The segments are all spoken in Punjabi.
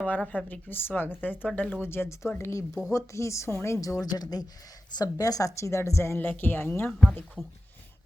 ਵਾਰਾ ਫੈਬਰਿਕ ਵਿੱਚ ਸਵਾਗਤ ਹੈ। ਤੁਹਾਡਾ ਲੋ ਜੀ, ਅੱਜ ਤੁਹਾਡੇ ਲਈ ਬਹੁਤ ਹੀ ਸੋਹਣੇ ਜੋਰਜਟ ਦੇ ਸੱਭਿਆ ਸਾਚੀ ਦਾ ਡਿਜ਼ਾਈਨ ਲੈ ਕੇ ਆਈ ਆ ਆ ਦੇਖੋ,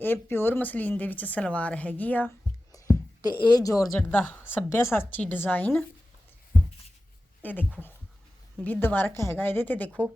ਇਹ ਪਿਓਰ ਮਸਲੀਨ ਦੇ ਵਿੱਚ ਸਲਵਾਰ ਹੈਗੀ ਆ ਤੇ ਇਹ ਜੋਰਜਟ ਦਾ ਸੱਭਿਆ ਸਾਚੀ ਡਿਜ਼ਾਈਨ। ਇਹ ਦੇਖੋ ਵੀ ਵਰਕ ਹੈਗਾ ਇਹਦੇ ਤੇ ਦੇਖੋ,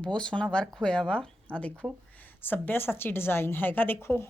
ਬਹੁਤ ਸੋਹਣਾ ਵਰਕ ਹੋਇਆ ਵਾ। ਆ ਦੇਖੋ, ਸੱਭਿਆ ਸਾਚੀ ਡਿਜ਼ਾਈਨ ਹੈਗਾ ਦੇਖੋ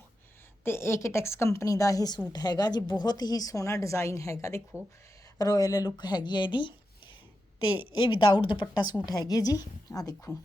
ਤੇ ਏਕਟੈਕਸ ਕੰਪਨੀ ਦਾ ਇਹ ਸੂਟ ਹੈਗਾ ਜੀ, ਬਹੁਤ ਹੀ ਸੋਹਣਾ ਡਿਜ਼ਾਈਨ ਹੈਗਾ ਦੇਖੋ, ਰੋਇਲ ਲੁੱਕ ਹੈਗੀ ਹੈ ਇਹਦੀ। ਤੇ ਇਹ ਵਿਦਆਊਟ ਦੁਪੱਟਾ ਸੂਟ ਹੈਗੇ ਜੀ। ਆ ਦੇਖੋ।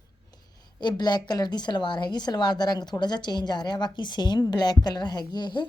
ਇਹ ਬਲੈਕ ਕਲਰ ਦੀ ਸਲਵਾਰ ਹੈਗੀ। ਸਲਵਾਰ ਦਾ ਰੰਗ ਥੋੜਾ ਜਿਹਾ ਚੇਂਜ ਆ ਰਿਹਾ। ਬਾਕੀ ਸੇਮ ਬਲੈਕ ਕਲਰ ਹੈਗੀ ਹੈ ਇਹ।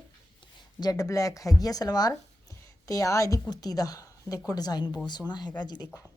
ਜੈਡ ਬਲੈਕ ਹੈਗੀ ਆ ਸਲਵਾਰ। ਤੇ ਆ ਇਹਦੀ ਕੁਰਤੀ ਦਾ। ਦੇਖੋ ਡਿਜ਼ਾਈਨ ਬਹੁਤ ਸੋਹਣਾ ਹੈਗਾ ਜੀ, ਦੇਖੋ।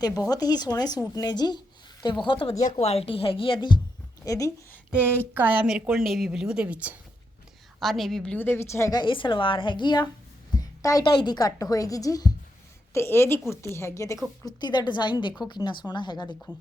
ਤੇ ਬਹੁਤ ਹੀ ਸੋਹਣੇ ਸੂਟ ਨੇ ਜੀ। ਤੇ ਬਹੁਤ ਵਧੀਆ ਕੁਆਲਿਟੀ ਹੈਗੀ ਇਹਦੀ। ਇਹਦੀ। ਤੇ ਇੱਕ ਆਇਆ ਮੇਰੇ ਕੋਲ ਨੇਵੀ ਬਲੂ ਦੇ ਵਿੱਚ। ਆ ਨੇਵੀ ਬਲੂ ਦੇ ਵਿੱਚ ਹੈਗਾ। ਇਹ ਸਲਵਾਰ ਹੈਗੀ ਆ। ਢਾਈ ਢਾਈ ਦੀ ਕੱਟ ਹੋਏਗੀ ਜੀ। ਤੇ ਇਹਦੀ ਕੁਰਤੀ ਹੈਗੀ ਹੈ ਦੇਖੋ, ਕੁਰਤੀ ਦਾ ਡਿਜ਼ਾਈਨ ਦੇਖੋ ਕਿੰਨਾ ਸੋਹਣਾ ਹੈਗਾ, ਦੇਖੋ।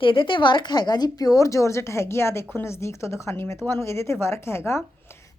ਤੇ ਇਹਦੇ ਤੇ ਵਰਕ ਹੈਗਾ ਜੀ ਪਿਓਰ ਜੋਰਜਟ ਹੈਗੀ ਆ। ਦੇਖੋ ਨਜ਼ਦੀਕ ਤੋਂ ਦਿਖਾਨੀ ਮੈਂ ਤੁਹਾਨੂੰ, ਇਹਦੇ ਤੇ ਵਰਕ ਹੈਗਾ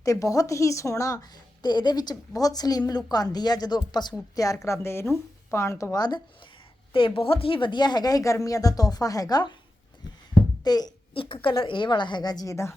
ਤੇ ਬਹੁਤ ਹੀ ਸੋਹਣਾ ਤੇ ਇਹਦੇ ਵਿੱਚ ਬਹੁਤ ਸਲਿਮ ਲੁੱਕ ਆਂਦੀ ਆ ਜਦੋਂ ਆਪਾਂ ਸੂਟ ਤਿਆਰ ਕਰਾਂਦੇ ਇਹਨੂੰ ਪਾਉਣ ਤੋਂ ਬਾਅਦ। ਤੇ ਬਹੁਤ ਹੀ ਵਧੀਆ ਹੈਗਾ ਇਹ ਗਰਮੀਆਂ ਦਾ ਤੋਹਫਾ ਹੈਗਾ। ਤੇ ਇੱਕ ਕਲਰ ਇਹ ਵਾਲਾ ਹੈਗਾ ਜੀ ਇਹਦਾ।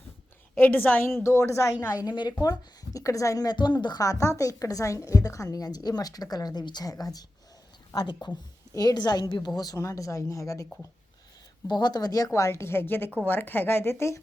ਇਹ ਡਿਜ਼ਾਈਨ ਦੋ ਡਿਜ਼ਾਈਨ ਆਏ ਨੇ ਮੇਰੇ ਕੋਲ। ਇੱਕ ਡਿਜ਼ਾਈਨ ਮੈਂ ਤੁਹਾਨੂੰ ਦਿਖਾਤਾ ਤੇ ਇੱਕ ਡਿਜ਼ਾਈਨ ਇਹ ਦਿਖਾਨੀ ਆ ਜੀ, ਇਹ ਮਸਟਰਡ ਕਲਰ ਦੇ ਵਿੱਚ ਹੈਗਾ ਜੀ। ਆ ਦੇਖੋ, ਇਹ ਡਿਜ਼ਾਈਨ ਵੀ ਬਹੁਤ ਸੋਹਣਾ ਡਿਜ਼ਾਈਨ ਹੈਗਾ, ਦੇਖੋ। ਬਹੁਤ ਵਧੀਆ ਕੁਆਲਿਟੀ ਹੈਗੀ ਹੈ, ਦੇਖੋ ਵਰਕ ਹੈਗਾ ਇਹਦੇ ਤੇ।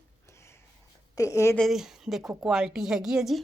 ਤੇ ਇਹਦੇ ਦੇਖੋ ਕੁਆਲਿਟੀ ਹੈਗੀ ਹੈ ਜੀ।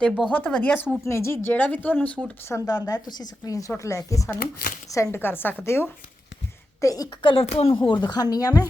ਤੇ ਬਹੁਤ ਵਧੀਆ ਸੂਟ ਨੇ ਜੀ, ਜਿਹੜਾ ਵੀ ਤੁਹਾਨੂੰ ਸੂਟ ਪਸੰਦ ਆਂਦਾ ਹੈ, ਤੁਸੀਂ ਸਕਰੀਨਸ਼ਾਟ ਲੈ ਕੇ ਸਾਨੂੰ ਸੈਂਡ ਕਰ ਸਕਦੇ ਹੋ। ਤੇ ਇੱਕ ਕਲਰ ਤੁਹਾਨੂੰ ਹੋਰ ਦਿਖਾਨੀ ਆ ਮੈਂ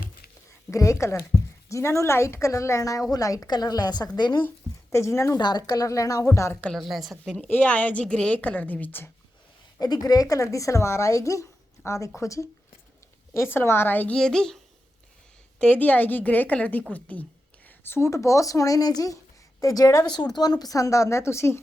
ਗ੍ਰੇ ਕਲਰ ਜਿਨ੍ਹਾਂ ਨੂੰ ਲਾਈਟ ਕਲਰ ਲੈਣਾ ਹੈ, ਉਹ ਲਾਈਟ ਕਲਰ ਲੈ ਸਕਦੇ ਨੇ। ਤੇ ਜਿਨ੍ਹਾਂ ਨੂੰ ਡਾਰਕ ਕਲਰ ਲੈਣਾ, ਉਹ ਡਾਰਕ ਕਲਰ ਲੈ ਸਕਦੇ ਨੇ। ਇਹ ਆਇਆ ਜੀ ਗ੍ਰੇ ਕਲਰ ਦੇ ਵਿੱਚ। ਇਹਦੀ ਗ੍ਰੇ ਕਲਰ ਦੀ ਸਲਵਾਰ ਆਏਗੀ। ਆ ਦੇਖੋ ਜੀ। ਇਹ ਸਲਵਾਰ ਆਏਗੀ ਇਹਦੀ ਤੇ ਇਹਦੀ ਆਏਗੀ ਗ੍ਰੇ ਕਲਰ ਦੀ ਕੁਰਤੀ ਸੂਟ ਬਹੁਤ ਸੋਹਣੇ ਨੇ ਜੀ ਤੇ ਜਿਹੜਾ ਵੀ ਸੂਟ ਤੁਹਾਨੂੰ ਪਸੰਦ ਆਉਂਦਾ ਤੁਸੀਂ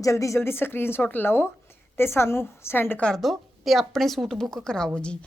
ਜਲਦੀ ਜਲਦੀ ਸਕਰੀਨਸ਼ਾਟ ਲਓ ਤੇ ਸਾਨੂੰ ਸੈਂਡ ਕਰ ਦਿਓ ਤੇ ਆਪਣੇ ਸੂਟ ਬੁੱਕ ਕਰਾਓ ਜੀ।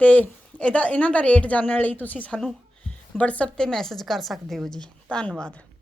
ਤੇ ਇਹਦਾ, ਇਹਨਾਂ ਦਾ ਰੇਟ ਜਾਣਨ ਲਈ ਤੁਸੀਂ ਸਾਨੂੰ WhatsApp ਤੇ ਮੈਸੇਜ ਕਰ ਸਕਦੇ ਹੋ ਜੀ। ਧੰਨਵਾਦ।